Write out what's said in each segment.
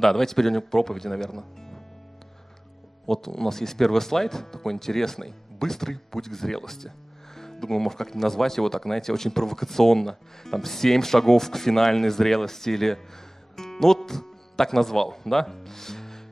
Да, давайте перейдем к проповеди, наверное. Вот у нас есть первый слайд, такой интересный. Быстрый путь к зрелости. Думаю, может как-нибудь назвать его так, знаете, очень провокационно. Там семь шагов к финальной зрелости или... Ну вот так назвал, да?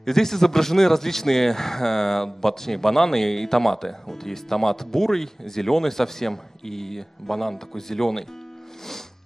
И здесь изображены различные, э, точнее, бананы и томаты. Вот есть томат бурый, зеленый совсем, и банан такой зеленый.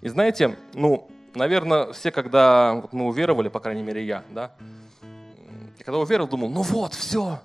И знаете, ну, наверное, все, когда вот мы уверовали, по крайней мере я, да, и когда уверовал, думал, ну вот, все,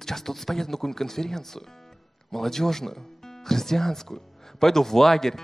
сейчас тут поеду на какую-нибудь конференцию, молодежную, христианскую, пойду в лагерь,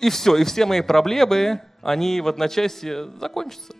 и все, и все мои проблемы, они в одночасье закончатся.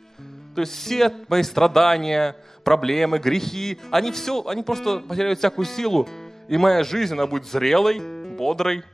То есть все мои страдания, проблемы, грехи, они все, они просто потеряют всякую силу, и моя жизнь, она будет зрелой, бодрой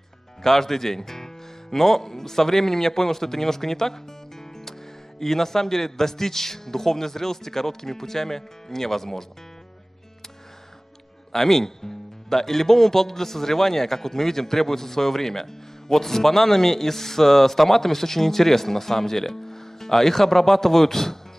каждый день. Но со временем я понял, что это немножко не так, и на самом деле достичь духовной зрелости короткими путями невозможно. Аминь. Да, и любому плоду для созревания, как вот мы видим, требуется свое время. Вот с бананами и с, э, с томатами все очень интересно на самом деле. А их обрабатывают,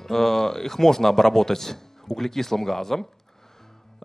э, их можно обработать углекислым газом.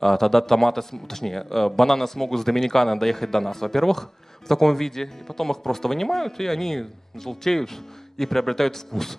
А тогда томаты, точнее, э, бананы смогут с Доминикана доехать до нас, во-первых, в таком виде. И потом их просто вынимают, и они желтеют и приобретают вкус.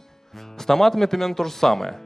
С томатами примерно то же самое.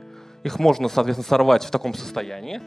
Их можно, соответственно, сорвать в таком состоянии,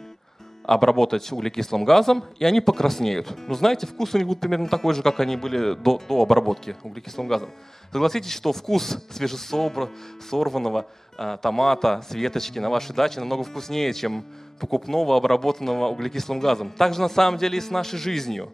обработать углекислым газом, и они покраснеют. Но знаете, вкус у них будет примерно такой же, как они были до, до обработки углекислым газом. Согласитесь, что вкус свежесорванного э, томата с веточки на вашей даче намного вкуснее, чем покупного, обработанного углекислым газом. Так же на самом деле и с нашей жизнью.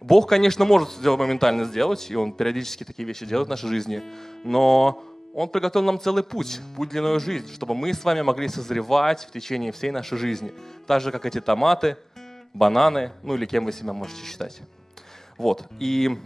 Бог, конечно, может сделать моментально сделать, и Он периодически такие вещи делает в нашей жизни, но он приготовил нам целый путь, путь длинную жизнь, чтобы мы с вами могли созревать в течение всей нашей жизни. Так же, как эти томаты, бананы, ну или кем вы себя можете считать. Вот. И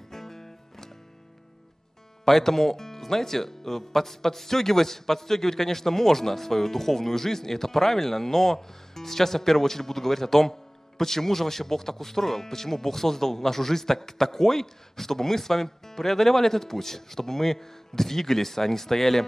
поэтому, знаете, э, под, подстегивать, подстегивать, конечно, можно свою духовную жизнь, и это правильно, но сейчас я в первую очередь буду говорить о том, почему же вообще Бог так устроил, почему Бог создал нашу жизнь так, такой, чтобы мы с вами преодолевали этот путь, чтобы мы двигались, они стояли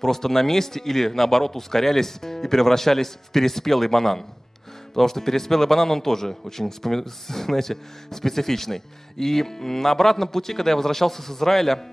просто на месте или наоборот ускорялись и превращались в переспелый банан. Потому что переспелый банан, он тоже очень, знаете, специфичный. И на обратном пути, когда я возвращался с Израиля,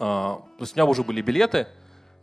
а, то есть у меня уже были билеты,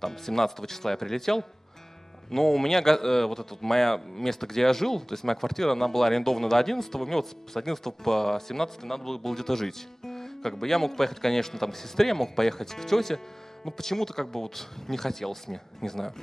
там 17 числа я прилетел, но у меня э, вот это вот мое место, где я жил, то есть моя квартира, она была арендована до 11, мне вот с 11 по 17 надо было, было где-то жить. Как бы я мог поехать, конечно, там к сестре, мог поехать к тете, но почему-то как бы вот не хотелось мне, не знаю.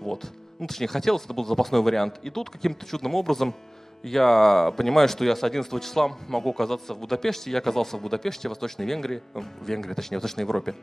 Вот. Ну, точнее, хотелось, это был запасной вариант. И тут каким-то чудным образом я понимаю, что я с 11 числа могу оказаться в Будапеште. Я оказался в Будапеште, в Восточной Венгрии, э, в Венгрии, точнее, в Восточной Европе.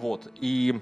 Вот. И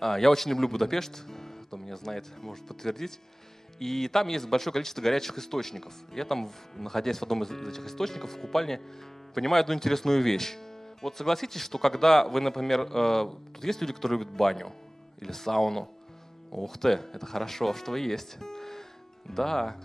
а, я очень люблю Будапешт, кто меня знает, может подтвердить. И там есть большое количество горячих источников. Я там, находясь в одном из этих источников, в купальне, понимаю одну интересную вещь. Вот согласитесь, что когда вы, например, э, тут есть люди, которые любят баню или сауну. Ух ты, это хорошо, что вы есть. Да.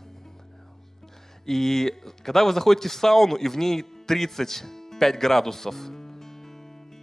И когда вы заходите в сауну, и в ней 35 градусов,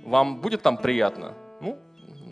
вам будет там приятно? Ну,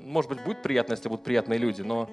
может быть, будет приятно, если будут приятные люди, но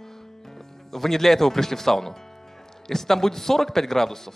вы не для этого пришли в сауну. Если там будет 45 градусов,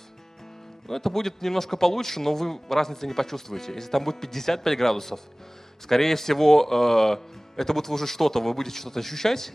ну, это будет немножко получше, но вы разницы не почувствуете. Если там будет 55 градусов, скорее всего, э, это будет уже что-то, вы будете что-то ощущать,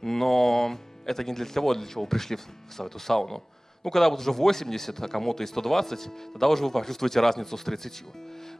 но это не для того, для чего вы пришли в эту сауну. Ну, когда будет уже 80, а кому-то и 120, тогда уже вы почувствуете разницу с 30.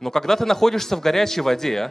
Но когда ты находишься в горячей воде,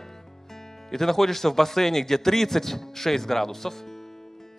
и ты находишься в бассейне, где 36 градусов,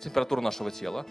температура нашего тела,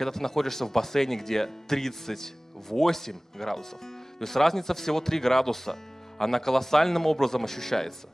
когда ты находишься в бассейне, где 30 8 градусов. То есть разница всего 3 градуса. Она колоссальным образом ощущается.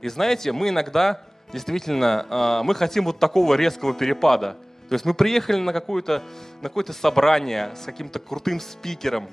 И знаете, мы иногда действительно, а, мы хотим вот такого резкого перепада. То есть мы приехали на какое-то на какое собрание с каким-то крутым спикером,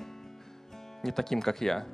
не таким, как я.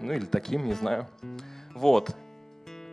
Ну или таким, не знаю. Вот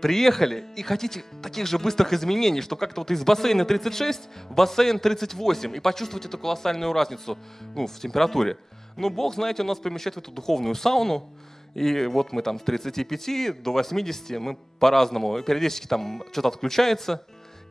приехали и хотите таких же быстрых изменений, что как-то вот из бассейна 36 в бассейн 38 и почувствовать эту колоссальную разницу ну, в температуре. Но Бог, знаете, у нас помещает в эту духовную сауну, и вот мы там с 35 до 80, мы по-разному, периодически там что-то отключается,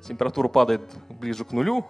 температура падает ближе к нулю,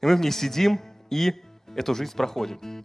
и мы в ней сидим и эту жизнь проходим.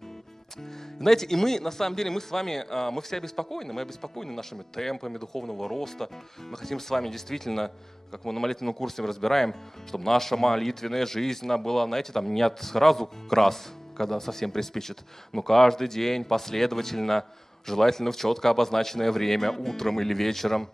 Знаете, и мы, на самом деле, мы с вами, а, мы все обеспокоены, мы обеспокоены нашими темпами духовного роста. Мы хотим с вами действительно, как мы на молитвенном курсе разбираем, чтобы наша молитвенная жизнь она была, знаете, там не от сразу крас, когда совсем приспичит, но каждый день последовательно, желательно в четко обозначенное время, утром или вечером.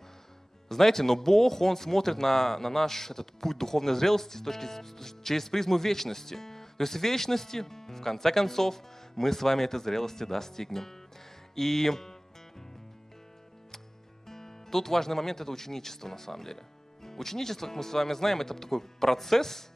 Знаете, но Бог, Он смотрит на, на наш этот путь духовной зрелости с точки, через призму вечности. То есть вечности, в конце концов, мы с вами этой зрелости достигнем. И тут важный момент – это ученичество на самом деле. Ученичество, как мы с вами знаем, это такой процесс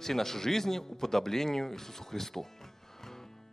всей нашей жизни уподоблению Иисусу Христу.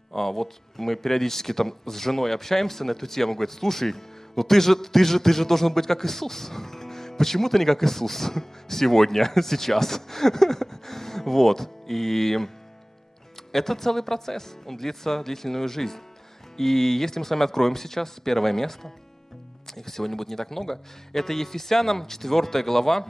А, вот мы периодически там с женой общаемся на эту тему, говорит, слушай, ну ты же, ты же, ты же должен быть как Иисус. Почему ты не как Иисус сегодня, сейчас? Вот. И это целый процесс, он длится длительную жизнь. И если мы с вами откроем сейчас первое место, их сегодня будет не так много, это Ефесянам 4 глава,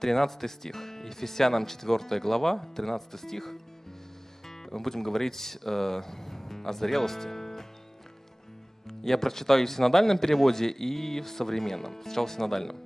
13 стих. Ефесянам 4 глава, 13 стих. Мы будем говорить э, о зрелости. Я прочитаю в синодальном переводе и в современном. Сначала в синодальном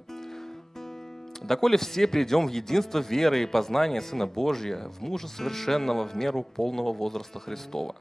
доколе все придем в единство веры и познания Сына Божия, в мужа совершенного в меру полного возраста Христова.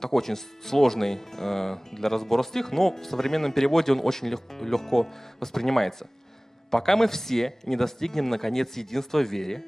Такой очень сложный э, для разбора стих, но в современном переводе он очень легко, легко воспринимается. «Пока мы все не достигнем, наконец, единства в вере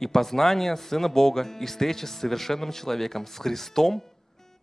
и познания Сына Бога и встречи с совершенным человеком, с Христом,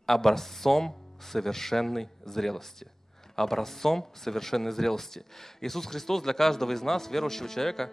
образцом совершенной зрелости» образцом совершенной зрелости. Иисус Христос для каждого из нас, верующего человека,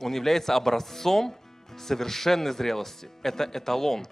Он является образцом совершенной зрелости. Это эталон.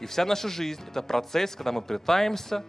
И вся наша жизнь – это процесс, когда мы пытаемся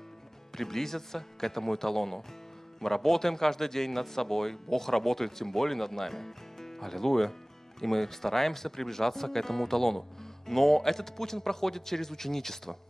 приблизиться к этому эталону. Мы работаем каждый день над собой. Бог работает тем более над нами. Аллилуйя. И мы стараемся приближаться к этому эталону. Но этот путь он проходит через ученичество –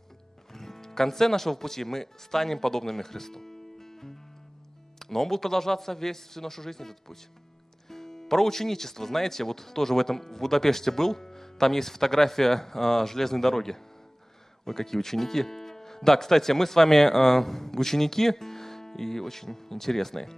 конце нашего пути мы станем подобными Христу. Но он будет продолжаться весь всю нашу жизнь, этот путь. Про ученичество, знаете, вот тоже в этом в Будапеште был, там есть фотография э, железной дороги. Ой, какие ученики. Да, кстати, мы с вами э, ученики и очень интересные.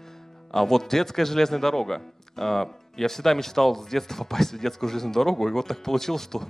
А вот детская железная дорога. Э, я всегда мечтал с детства попасть в детскую железную дорогу, и вот так получилось, что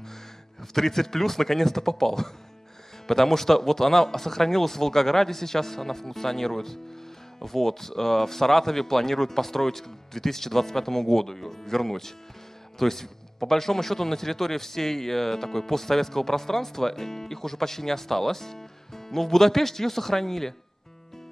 в 30 плюс наконец-то попал. Потому что вот она сохранилась в Волгограде сейчас, она функционирует. Вот. Э, в Саратове планируют построить к 2025 году ее, вернуть. То есть, по большому счету, на территории всей э, такой постсоветского пространства э, их уже почти не осталось. Но в Будапеште ее сохранили.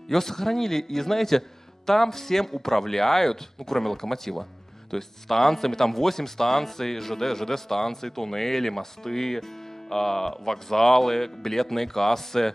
Ее сохранили. И знаете, там всем управляют, ну, кроме локомотива. То есть станциями, там 8 станций, ЖД, ЖД-станции, туннели, мосты, вокзалы, билетные кассы,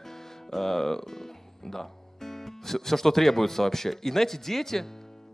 э, да, все, все, что требуется вообще. И знаете, дети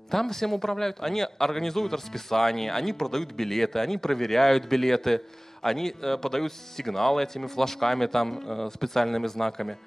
там всем управляют. Они организуют расписание, они продают билеты, они проверяют билеты, они э, подают сигналы этими флажками, там, э, специальными знаками.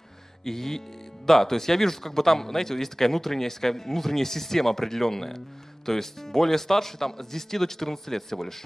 И да, то есть я вижу, что как бы там, знаете, есть такая внутренняя, есть такая внутренняя система определенная. То есть более старшие, там, с 10 до 14 лет всего лишь.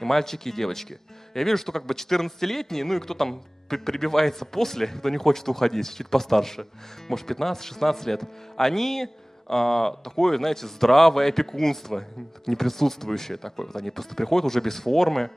И мальчики, и девочки. Я вижу, что как бы 14-летние, ну и кто там прибивается после, кто не хочет уходить, чуть постарше, может 15-16 лет, они а, такое, знаете, здравое опекунство, не присутствующее такое. Вот они просто приходят уже без формы,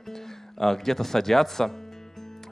а, где-то садятся,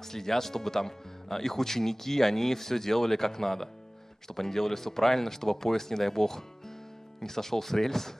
следят, чтобы там а, их ученики, они все делали как надо, чтобы они делали все правильно, чтобы поезд, не дай бог, не сошел с рельс.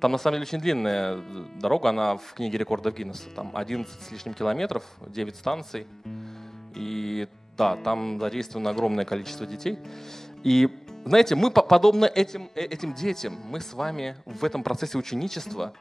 Там на самом деле очень длинная дорога, она в книге рекордов Гиннесса. Там 11 с лишним километров, 9 станций. И да, там задействовано огромное количество детей. И знаете, мы подобно этим, э, этим детям, мы с вами в этом процессе ученичества,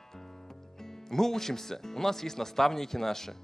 мы учимся. У нас есть наставники наши.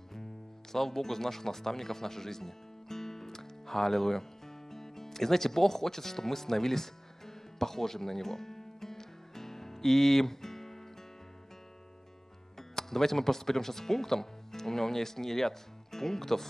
Слава Богу за наших наставников в нашей жизни. Аллилуйя. И знаете, Бог хочет, чтобы мы становились похожим на Него. И Давайте мы просто пойдем сейчас к пунктам. У меня, у меня есть не ряд пунктов.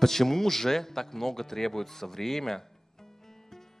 Почему же так много требуется время,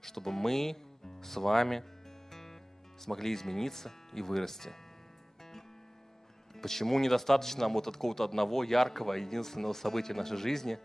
чтобы мы с вами смогли измениться и вырасти? Почему недостаточно вот какого-то одного яркого, единственного события в нашей жизни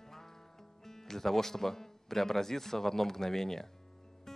для того, чтобы преобразиться в одно мгновение?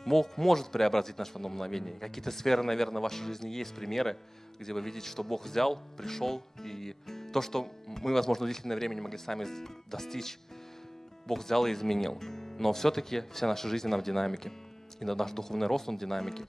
Бог может преобразить наше в одно мгновение. Какие-то сферы, наверное, в вашей жизни есть примеры, где вы видите, что Бог взял, пришел, и то, что мы, возможно, длительное время не могли сами достичь, Бог взял и изменил. Но все-таки вся наша жизнь, она в динамике. И наш духовный рост, он в динамике.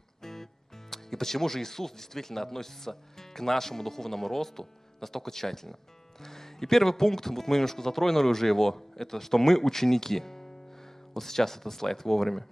И почему же Иисус действительно относится к нашему духовному росту настолько тщательно? И первый пункт, вот мы немножко затронули уже его, это что мы ученики. Вот сейчас этот слайд вовремя.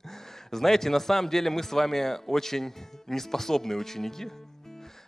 Знаете, на самом деле мы с вами очень неспособные ученики,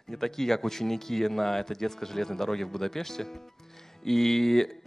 не такие, как ученики на этой детской железной дороге в Будапеште. И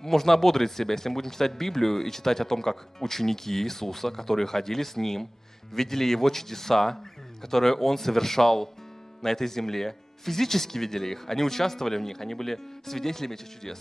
можно ободрить себя, если мы будем читать Библию и читать о том, как ученики Иисуса, которые ходили с Ним, видели Его чудеса, которые Он совершал на этой земле, физически видели их, они участвовали в них, они были свидетелями этих чудес.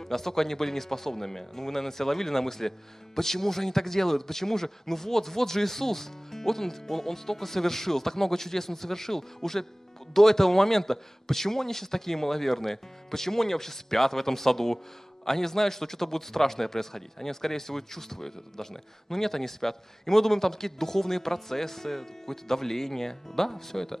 Настолько они были неспособными. Ну, вы, наверное, себя ловили на мысли, почему же они так делают, почему же? Ну вот, вот же Иисус, вот Он, он, он столько совершил, так много чудес Он совершил, уже до этого момента. Почему они сейчас такие маловерные? Почему они вообще спят в этом саду? они знают, что что-то будет страшное происходить. Они, скорее всего, чувствуют это должны. Но нет, они спят. И мы думаем, там какие-то духовные процессы, какое-то давление. Да, все это.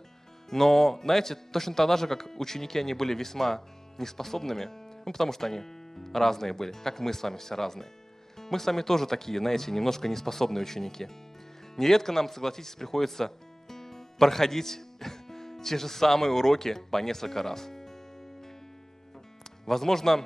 Но, знаете, точно тогда же, как ученики, они были весьма неспособными, ну, потому что они разные были, как мы с вами все разные. Мы с вами тоже такие, знаете, немножко неспособные ученики. Нередко нам, согласитесь, приходится проходить те же самые уроки по несколько раз. Возможно,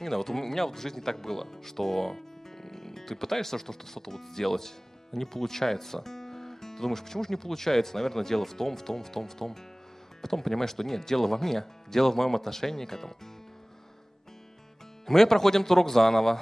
не знаю, вот у меня вот в жизни так было, что ты пытаешься что-то что вот сделать, а не получается. Ты думаешь, почему же не получается? Наверное, дело в том, в том, в том, в том. Потом понимаешь, что нет, дело во мне, дело в моем отношении к этому. Мы проходим урок заново,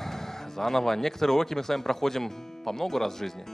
заново. Некоторые уроки мы с вами проходим по много раз в жизни.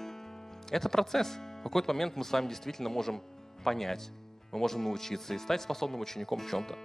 Это процесс. Какой-то момент мы с вами действительно можем понять, мы можем научиться и стать способным учеником в чем-то.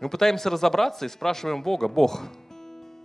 Мы пытаемся разобраться и спрашиваем Бога, Бог,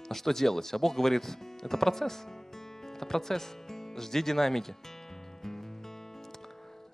а что делать? А Бог говорит, это процесс, это процесс, жди динамики.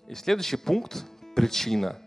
И следующий пункт, причина,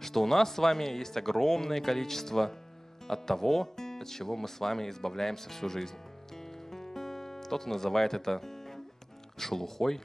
что у нас с вами есть огромное количество от того, от чего мы с вами избавляемся всю жизнь. Кто-то называет это шелухой,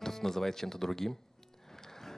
кто-то называет чем-то другим –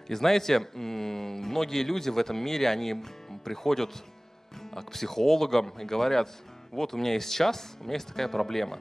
и знаете, многие люди в этом мире, они приходят а, к психологам и говорят, вот у меня есть час, у меня есть такая проблема.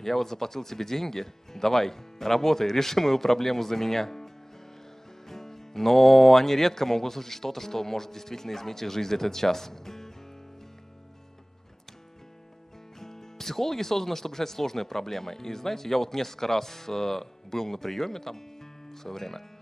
Я вот заплатил тебе деньги, давай, работай, реши мою проблему за меня. Но они редко могут услышать что-то, что может действительно изменить их жизнь за этот час. Психологи созданы, чтобы решать сложные проблемы. И знаете, я вот несколько раз э, был на приеме там в свое время –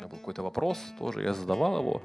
меня был какой-то вопрос тоже, я задавал его.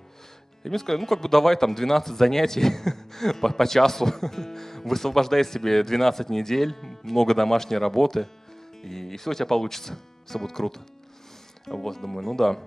И мне сказали, ну как бы давай там 12 занятий по, по часу, высвобождай себе 12 недель, много домашней работы, и, и все у тебя получится, все будет круто. Вот, думаю, ну да.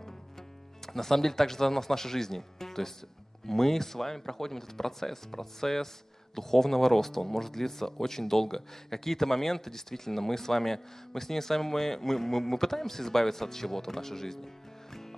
На самом деле так же у нас в нашей жизни. То есть мы с вами проходим этот процесс, процесс духовного роста, он может длиться очень долго. Какие-то моменты действительно мы с вами, мы с ними с вами, мы, мы, мы пытаемся избавиться от чего-то в нашей жизни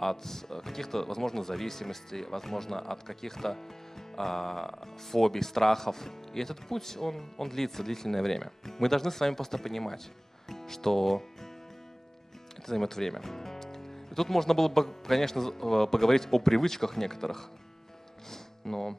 от э, каких-то, возможно, зависимостей, возможно, от каких-то э, фобий, страхов. И этот путь, он, он длится длительное время. Мы должны с вами просто понимать, что это займет время. И тут можно было бы, конечно, э, поговорить о привычках некоторых, но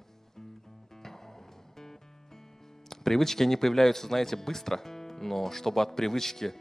привычки, они появляются, знаете, быстро, но чтобы от привычки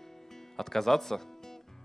отказаться,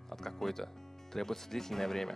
от какой-то, требуется длительное время.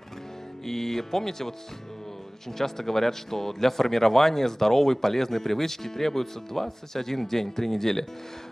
И помните, вот э, очень часто говорят, что для формирования здоровой, полезной привычки требуется 21 день, 3 недели.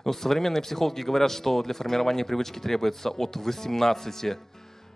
Но современные психологи говорят, что для формирования привычки требуется от 18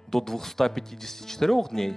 до 254 дней,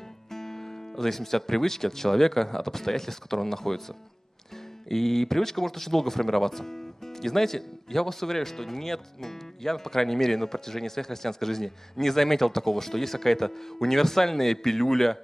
в зависимости от привычки, от человека, от обстоятельств, в которых он находится. И привычка может очень долго формироваться. И знаете, я вас уверяю, что нет, ну, я, по крайней мере, на протяжении своей христианской жизни не заметил такого, что есть какая-то универсальная пилюля,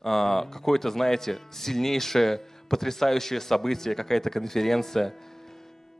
а, какое-то, знаете, сильнейшее, потрясающее событие, какая-то конференция,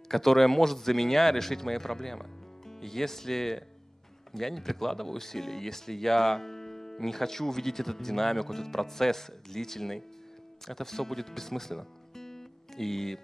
которая может за меня решить мои проблемы. Если я не прикладываю усилий, если я не хочу увидеть этот динамику, этот процесс длительный, это все будет бессмысленно. И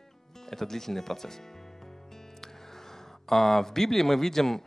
это длительный процесс. А в Библии мы видим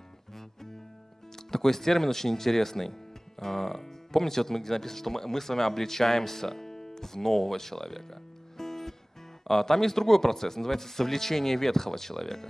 такой термин очень интересный. А, помните, вот мы где написано, что мы, мы с вами обличаемся в нового человека. А там есть другой процесс, называется совлечение ветхого человека.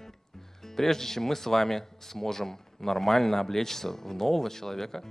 Прежде чем мы с вами сможем нормально облечься в нового человека,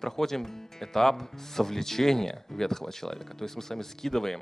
проходим этап совлечения ветхого человека. То есть мы с вами скидываем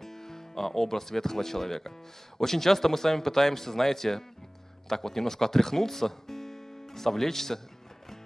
а, образ ветхого человека. Очень часто мы с вами пытаемся, знаете, так вот немножко отряхнуться, совлечься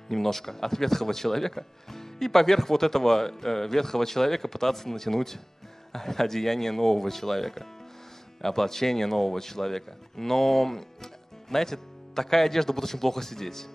немножко от ветхого человека и поверх вот этого э, ветхого человека пытаться натянуть одеяние нового человека, облачение нового человека. Но, знаете, такая одежда будет очень плохо сидеть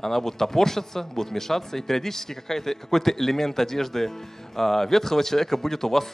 она будет топорщиться, будет мешаться, и периодически какой-то элемент одежды э, ветхого человека будет у вас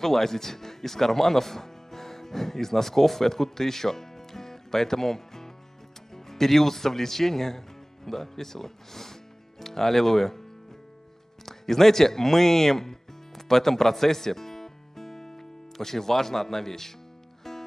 вылазить из карманов, из носков и откуда-то еще. Поэтому период совлечения, да, весело. Аллилуйя. И знаете, мы в этом процессе очень важна одна вещь.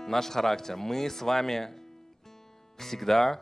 Наш характер. Мы с вами всегда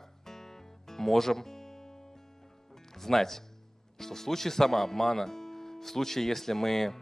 можем знать, что в случае самообмана, в случае, если мы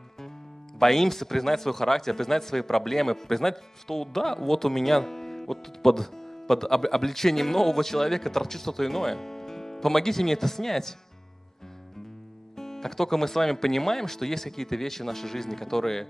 боимся признать свой характер, признать свои проблемы, признать, что да, вот у меня вот тут под, под обличением нового человека торчит что-то иное. Помогите мне это снять. Как только мы с вами понимаем, что есть какие-то вещи в нашей жизни, которые,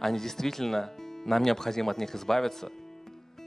они действительно, нам необходимо от них избавиться,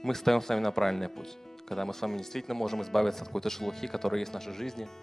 мы встаем с вами на правильный путь. Когда мы с вами действительно можем избавиться от какой-то шелухи, которая есть в нашей жизни –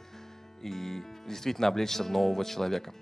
и действительно облечься в нового человека.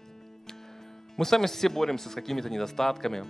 Мы с вами все боремся с какими-то недостатками,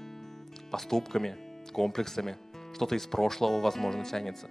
поступками, комплексами. Что-то из прошлого, возможно, тянется.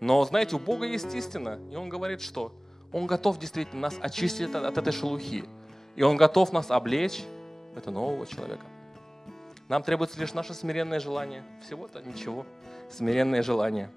Но, знаете, у Бога есть истина, и Он говорит, что Он готов действительно нас очистить от, этой шелухи. И Он готов нас облечь в это нового человека. Нам требуется лишь наше смиренное желание. Всего-то ничего. Смиренное желание.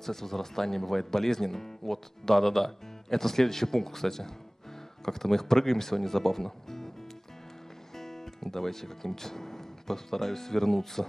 процесс возрастания бывает болезненным. Вот, да-да-да. Это следующий пункт, кстати. Как-то мы их прыгаем сегодня забавно. Давайте как-нибудь постараюсь вернуться.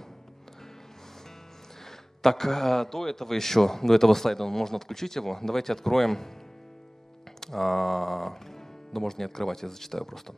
Так, а, до этого еще, до этого слайда можно отключить его. Давайте откроем. А, да можно не открывать, я зачитаю просто.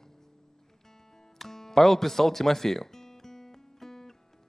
Павел писал Тимофею,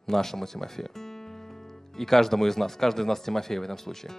нашему Тимофею и каждому из нас, каждый из нас Тимофей в этом случае.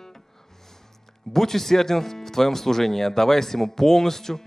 Будь усерден в твоем служении, отдаваясь ему полностью,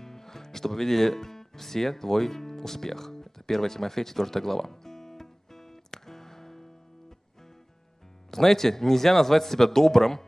чтобы видели все твой успех. Это 1 Тимофея, 4 глава. Знаете, нельзя назвать себя добрым,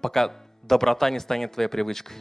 пока доброта не станет твоей привычкой.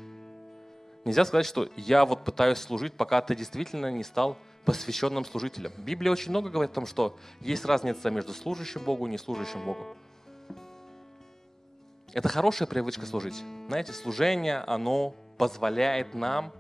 Нельзя сказать, что я вот пытаюсь служить, пока ты действительно не стал посвященным служителям. Библия очень много говорит о том, что есть разница между служащим Богу и неслужащим Богу. Это хорошая привычка служить. Знаете, служение, оно позволяет нам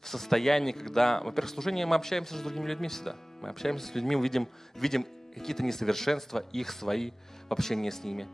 в состоянии, когда, во-первых, служение мы общаемся с другими людьми всегда. Мы общаемся с людьми, видим, видим какие-то несовершенства, их свои в общении с ними.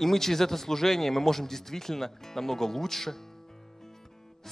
И мы через это служение мы можем действительно намного лучше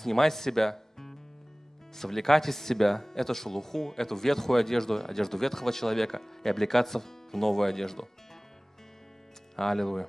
снимать себя совлекать из себя эту шелуху, эту ветхую одежду, одежду ветхого человека и облекаться в новую одежду. Аллилуйя.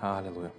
Аллилуйя.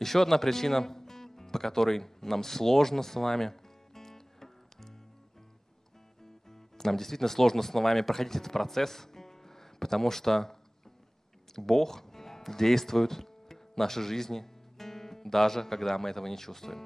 Еще одна причина, по которой нам сложно с вами, нам действительно сложно с вами проходить этот процесс, потому что Бог действует в нашей жизни, даже когда мы этого не чувствуем.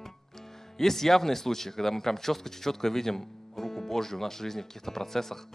Есть явные случаи, когда мы прям четко, четко видим руку Божью в нашей жизни в каких-то процессах.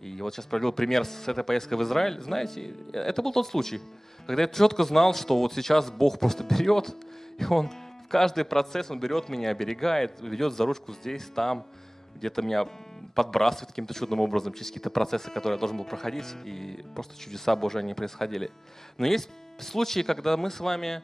И вот сейчас провел пример с этой поездкой в Израиль. Знаете, это был тот случай, когда я четко знал, что вот сейчас Бог просто берет, и Он в каждый процесс Он берет меня, оберегает, ведет за ручку здесь, там, где-то меня подбрасывает каким-то чудным образом через какие-то процессы, которые я должен был проходить, и просто чудеса Божьи они происходили. Но есть случаи, когда мы с вами,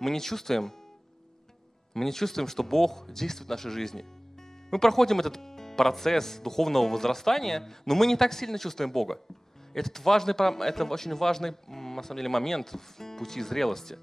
мы не чувствуем, мы не чувствуем, что Бог действует в нашей жизни. Мы проходим этот процесс духовного возрастания, но мы не так сильно чувствуем Бога. Этот важный, это очень важный, на самом деле, момент в пути зрелости.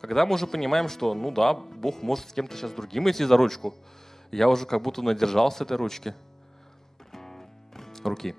Когда мы уже понимаем, что, ну да, Бог может с кем-то сейчас другим идти за ручку. Я уже как будто надержался этой ручки. Руки.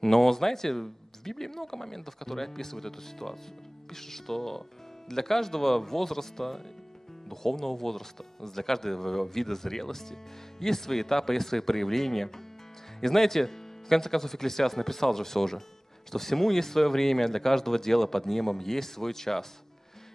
Но, знаете, в Библии много моментов, которые описывают эту ситуацию. Пишет, что для каждого возраста, духовного возраста, для каждого вида зрелости есть свои этапы, есть свои проявления. И знаете, в конце концов, Экклесиас написал же все же, что всему есть свое время, для каждого дела под небом есть свой час.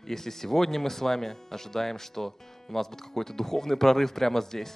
Если сегодня мы с вами ожидаем, что у нас будет какой-то духовный прорыв прямо здесь,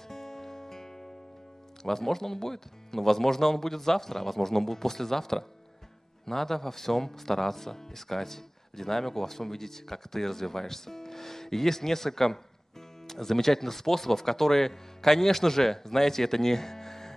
возможно, он будет. Но, возможно, он будет завтра, возможно, он будет послезавтра. Надо во всем стараться искать динамику, во всем видеть, как ты развиваешься. И есть несколько замечательных способов, которые, конечно же, знаете, это не,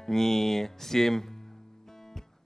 не семь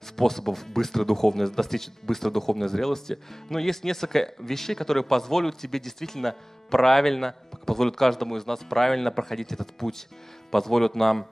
способов быстрой духовной, достичь быстрой духовной зрелости. Но есть несколько вещей, которые позволят тебе действительно правильно, позволят каждому из нас правильно проходить этот путь, позволят нам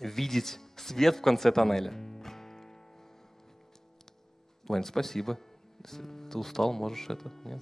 видеть свет в конце тоннеля. Вань, спасибо. Если ты устал, можешь это. Нет?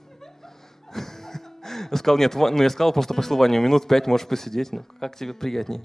Я сказал, нет, ну я сказал, просто пошел Ваня, минут пять можешь посидеть. Ну, как тебе приятнее?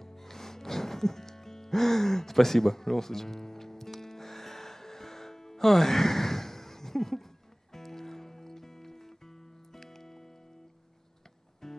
Спасибо, в любом случае. Ой.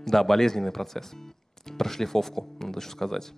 Да, болезненный процесс. Прошлифовку, надо еще сказать.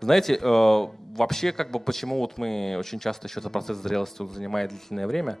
Знаете, э, вообще, как бы, почему вот мы очень часто еще этот процесс зрелости занимает длительное время?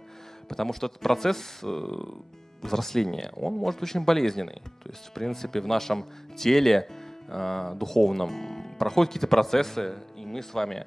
Потому что этот процесс э, взросления, он может быть очень болезненный. То есть, в принципе, в нашем теле э, духовном проходят какие-то процессы, и мы с вами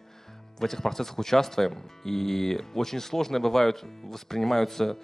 в этих процессах участвуем, и очень сложные бывают, воспринимаются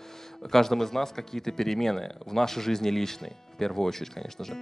каждым из нас какие-то перемены в нашей жизни личной, в первую очередь, конечно же.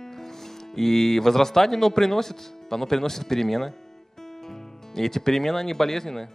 И возрастание, оно приносит, оно приносит перемены. И эти перемены, они болезненные.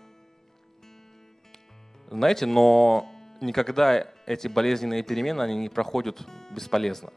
Знаете, но никогда эти болезненные перемены, они не проходят бесполезно.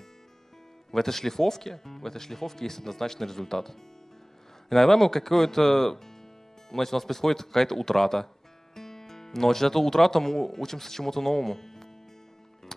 В этой шлифовке, в этой шлифовке есть однозначный результат. Иногда мы какое-то знаете, у нас происходит какая-то утрата. Но через эту утрату мы учимся чему-то новому.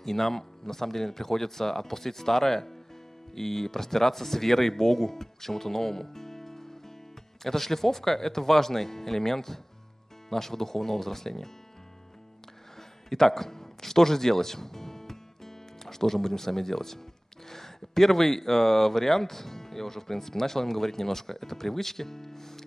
И нам, на самом деле, приходится отпустить старое и простираться с верой Богу к чему-то новому. Эта шлифовка – это важный элемент нашего духовного взросления. Итак, что же делать? Что же будем с вами делать? Первый э, вариант, я уже, в принципе, начал им говорить немножко, это привычки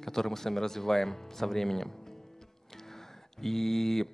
который мы с вами развиваем со временем. И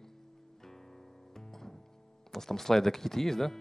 у нас там слайды какие-то есть, да?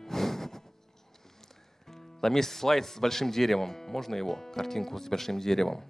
Там есть слайд с большим деревом. Можно его, картинку с большим деревом?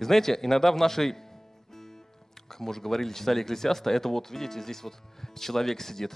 И знаете, иногда в нашей, как мы уже говорили, читали Экклесиаста, это вот, видите, здесь вот человек сидит.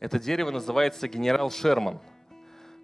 Это дерево называется генерал Шерман –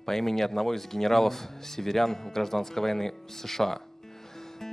по имени одного из генералов-северян в гражданской войны США.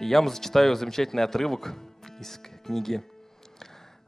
И я вам зачитаю замечательный отрывок из книги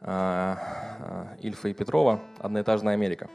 а, а, Ильфа и Петрова «Одноэтажная Америка».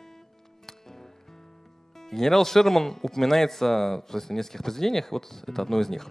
Генерал Шерман упоминается в нескольких произведениях, вот это одно из них.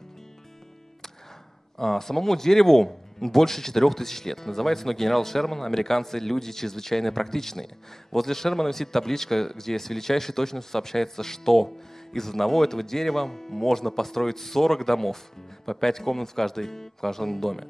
А, самому дереву больше четырех тысяч лет. Называется оно генерал Шерман. Американцы – люди чрезвычайно практичные. Возле Шермана висит табличка, где с величайшей точностью сообщается, что из одного этого дерева можно построить 40 домов, по 5 комнат в, каждой, в каждом доме.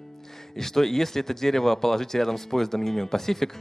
И что если это дерево положить рядом с поездом Union Pacific,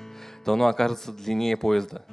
то оно окажется длиннее поезда.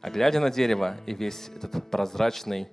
А глядя на дерево и весь этот прозрачный,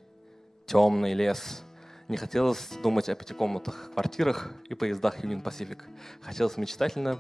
темный лес – не хотелось думать о пятикомнатных квартирах и поездах Union Pacific. Хотелось мечтательно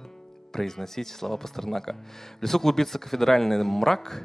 произносить слова Пастернака. В лесу клубится кафедральный мрак,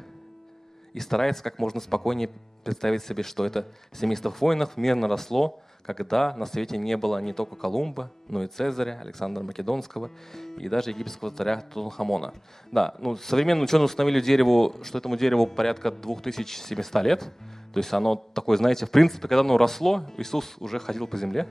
и старается как можно спокойнее представить себе, что это семейство воинов мирно росло, когда на свете не было не только Колумба, но и Цезаря, Александра Македонского и даже египетского царя Тутанхамона. Да, ну, современные ученые установили дереву, что этому дереву порядка 2700 лет, то есть оно такое, знаете, в принципе, когда оно росло, Иисус уже ходил по земле,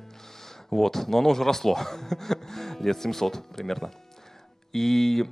вот, но оно уже росло, лет 700 примерно. И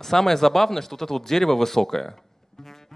самое забавное, что вот это вот дерево высокое,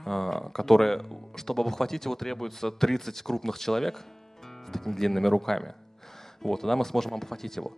а, которое, чтобы обхватить его, требуется 30 крупных человек, с такими длинными руками. Вот, тогда мы сможем обхватить его.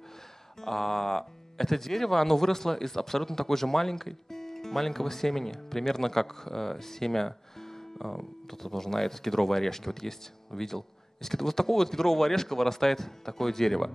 А это дерево, оно выросло из абсолютно такой же маленькой, маленького семени, примерно как э, семя, э, кто-то тоже знает, кедровые орешки вот есть, видел. Из вот такого вот кедрового орешка вырастает такое дерево.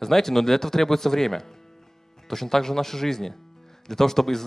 Знаете, но для этого требуется время. Точно так же в нашей жизни. Для того, чтобы из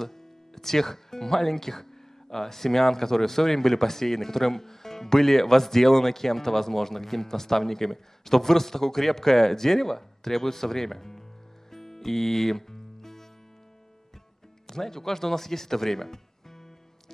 тех маленьких э, семян, которые все время были посеяны, которые были возделаны кем-то, возможно, какими-то наставниками, чтобы выросло такое крепкое дерево, требуется время. И знаете, у каждого у нас есть это время.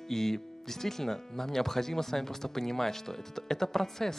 И действительно, нам необходимо с вами просто понимать, что это, это процесс.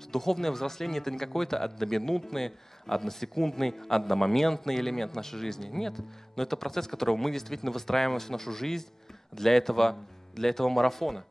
Что духовное взросление это не какой-то одноминутный, односекундный, одномоментный элемент нашей жизни. Нет, но это процесс, которого мы действительно выстраиваем всю нашу жизнь для этого, для этого марафона.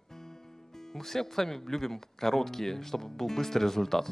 Мы все с вами любим короткие, чтобы был быстрый результат.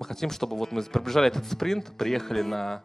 Мы хотим, чтобы вот мы приближали этот спринт, приехали на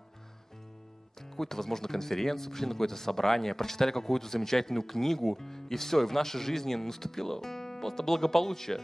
какую-то, возможно, конференцию, пришли на какое-то собрание, прочитали какую-то замечательную книгу, и все, и в нашей жизни наступило просто благополучие.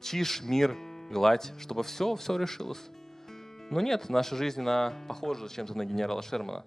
Тишь, мир, гладь, чтобы все, все решилось. Но нет, наша жизнь, она похожа чем-то на генерала Шермана.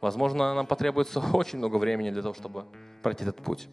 Возможно, нам потребуется очень много времени для того, чтобы пройти этот путь.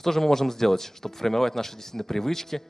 Что же мы можем сделать, чтобы формировать наши действительно привычки?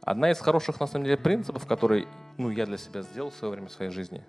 Одна из хороших, на самом деле, принципов, который ну, я для себя сделал в свое время в своей жизни.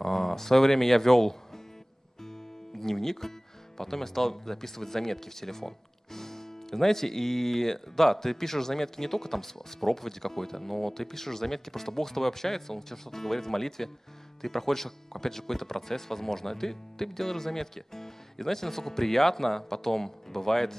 А, в свое время я вел дневник, потом я стал записывать заметки в телефон. Знаете, и да, ты пишешь заметки не только там с, с проповеди какой-то, но ты пишешь заметки, просто Бог с тобой общается, Он тебе что-то говорит в молитве, ты проходишь, опять же, какой-то процесс, возможно, и ты, ты делаешь заметки. И знаете, насколько приятно потом бывает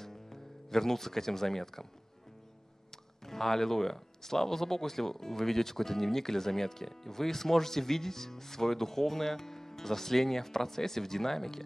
вернуться к этим заметкам. Аллилуйя. Слава за Богу, если вы ведете какой-то дневник или заметки. Вы сможете видеть свое духовное взросление в процессе, в динамике.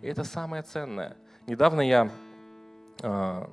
И это самое ценное. Недавно я, э,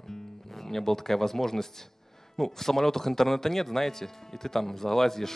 у меня была такая возможность, ну, в самолетах интернета нет, знаете, и ты там залазишь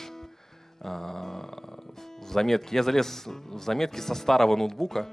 э, в заметки. Я залез в заметки со старого ноутбука,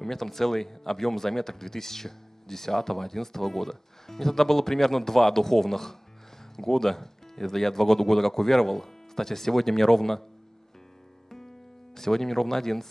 у меня там целый объем заметок 2010-2011 года. Мне тогда было примерно два духовных года. Это я два года, года как уверовал. Кстати, сегодня мне ровно Сегодня мне ровно 11.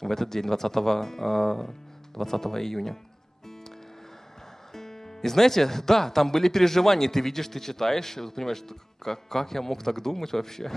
В этот день, 20, 20 июня. И знаете, да, там были переживания, ты видишь, ты читаешь, и понимаешь, как, как я мог так думать вообще,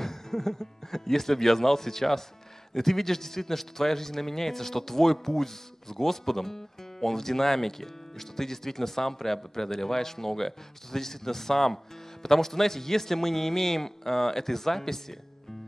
если бы я знал сейчас. И ты видишь действительно, что твоя жизнь меняется, что твой путь с Господом, он в динамике, и что ты действительно сам преодолеваешь многое, что ты действительно сам. Потому что, знаете, если мы не имеем э, этой записи,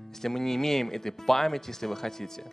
если мы не имеем этой памяти, если вы хотите,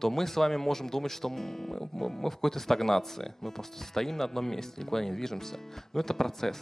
то мы с вами можем думать, что мы, мы, мы в какой-то стагнации. Мы просто стоим на одном месте, никуда не движемся. Но это процесс.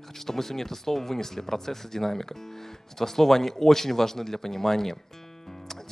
Я хочу, чтобы мы сегодня это слово вынесли. Процесс и динамика. Это слово, они очень важны для понимания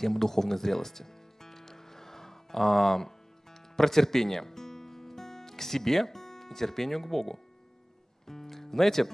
темы духовной зрелости. А, про терпение к себе и терпению к Богу. Знаете,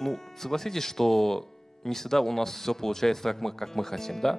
ну, согласитесь, что не всегда у нас все получается так, мы, как мы хотим, да?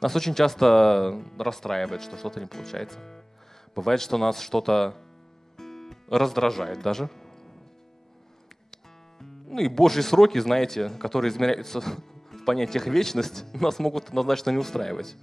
Нас очень часто расстраивает, что что-то не получается. Бывает, что нас что-то раздражает даже. Ну и Божьи сроки, знаете, которые измеряются понятиях вечность, нас могут однозначно не устраивать.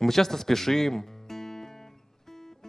Мы часто спешим.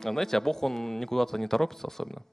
А знаете, а Бог, Он никуда-то не торопится особенно.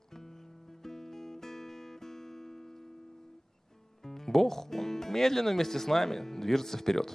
Бог, Он медленно вместе с нами движется вперед.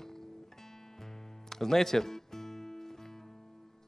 Знаете,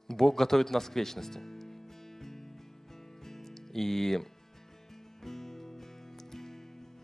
Бог готовит нас к вечности. И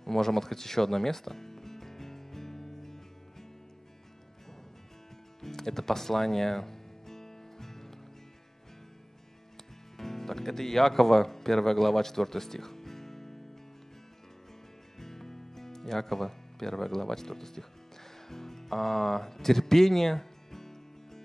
мы можем открыть еще одно место. Это послание Так, это Иакова, 1 глава, 4 стих. Иакова, 1 глава, 4 стих. А, терпение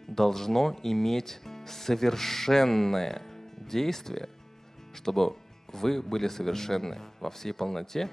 должно иметь совершенное действие, чтобы вы были совершенны во всей полноте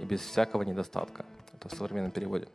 и без всякого недостатка. Это в современном переводе.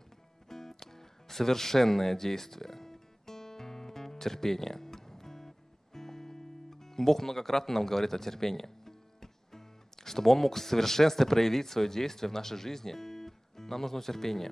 Совершенное действие, терпение. Бог многократно нам говорит о терпении. Что чтобы Он мог в совершенстве проявить свое действие в нашей жизни, нам нужно терпение.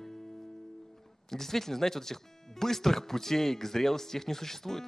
Действительно, знаете, вот этих быстрых путей к зрелости их не существует.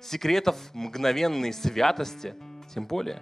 Секретов мгновенной святости тем более.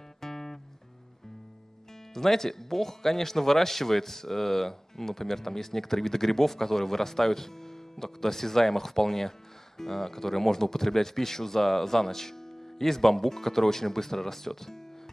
Знаете, Бог, конечно, выращивает, э, ну, например, там есть некоторые виды грибов, которые вырастают так, до осязаемых вполне, э, которые можно употреблять в пищу за, за ночь. Есть бамбук, который очень быстро растет.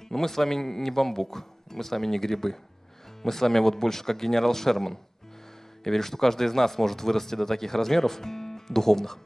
Но мы с вами не бамбук, мы с вами не грибы. Мы с вами вот больше как генерал Шерман. Я верю, что каждый из нас может вырасти до таких размеров духовных.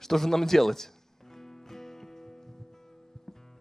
Что же нам делать?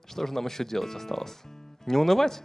Что же нам еще делать осталось? Не унывать?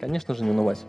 Конечно же, не унывать.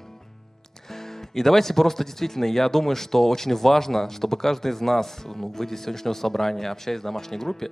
И давайте просто действительно, я думаю, что очень важно, чтобы каждый из нас, ну, выйдя из сегодняшнего собрания, общаясь в домашней группе,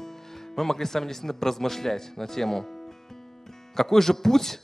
мы могли сами действительно размышлять на тему, какой же путь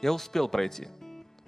я успел пройти?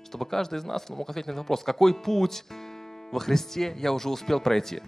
Чтобы каждый из нас мог ответить на этот вопрос, какой путь во Христе я уже успел пройти?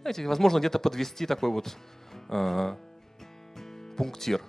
Знаете, возможно, где-то подвести такой вот э, пунктир,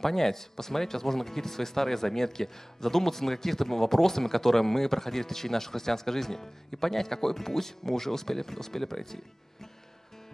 понять, посмотреть, возможно, какие-то свои старые заметки, задуматься над какими-то вопросами, которые мы проходили в течение нашей христианской жизни, и понять, какой путь мы уже успели, успели пройти.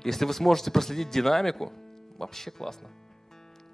Если вы сможете проследить динамику, вообще классно.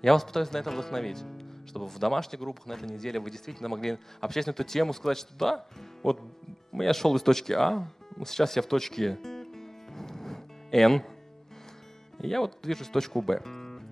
Я вас пытаюсь на это вдохновить, чтобы в домашних группах на этой неделе вы действительно могли общаться на эту тему, сказать, что да, вот я шел из точки А, сейчас я в точке N, и я вот движусь в точку Б.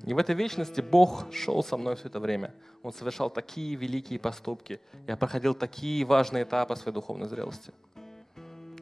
И в этой вечности Бог шел со мной все это время. Он совершал такие великие поступки. Я проходил такие важные этапы своей духовной зрелости.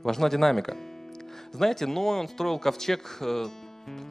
Важна динамика. Знаете, Ной, он строил ковчег, э,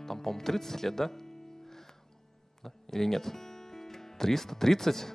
там, по-моему, 30 лет, да? Или нет? 300? 30?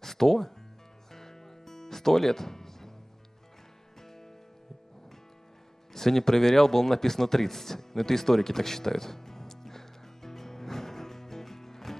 100? 100 лет? Сегодня проверял, было написано 30. Но это историки так считают.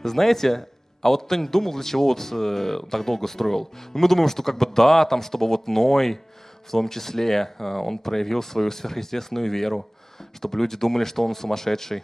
Знаете, а вот кто-нибудь думал, для чего вот э, так долго строил? Ну, мы думаем, что как бы да, там, чтобы вот Ной, в том числе, э, он проявил свою сверхъестественную веру, чтобы люди думали, что он сумасшедший.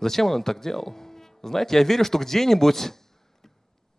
Зачем он так делал? Знаете, я верю, что где-нибудь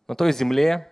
на той земле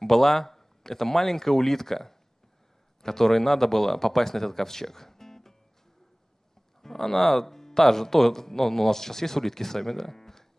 была эта маленькая улитка, которой надо было попасть на этот ковчег. Она та же, то, ну, у нас сейчас есть улитки с вами, да?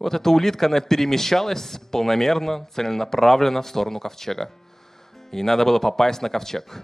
Вот эта улитка, она перемещалась полномерно, целенаправленно в сторону ковчега. И надо было попасть на ковчег.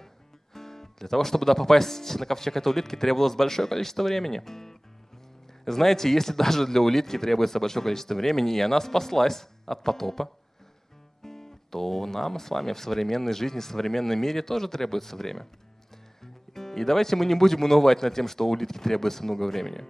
Для того, чтобы да, попасть на ковчег этой улитки, требовалось большое количество времени. Знаете, если даже для улитки требуется большое количество времени, и она спаслась от потопа, то нам с вами в современной жизни, в современном мире тоже требуется время. И давайте мы не будем унывать над тем, что у улитки требуется много времени.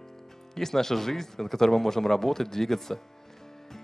Есть наша жизнь, на которой мы можем работать, двигаться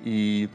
и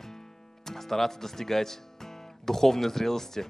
стараться достигать духовной зрелости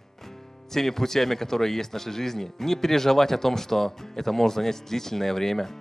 теми путями, которые есть в нашей жизни. Не переживать о том, что это может занять длительное время –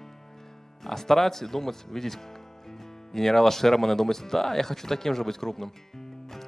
а стараться думать, видеть генерала Шермана, думать, да, я хочу таким же быть крупным,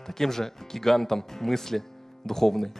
таким же гигантом мысли духовной.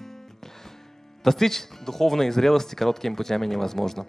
Достичь духовной зрелости короткими путями невозможно.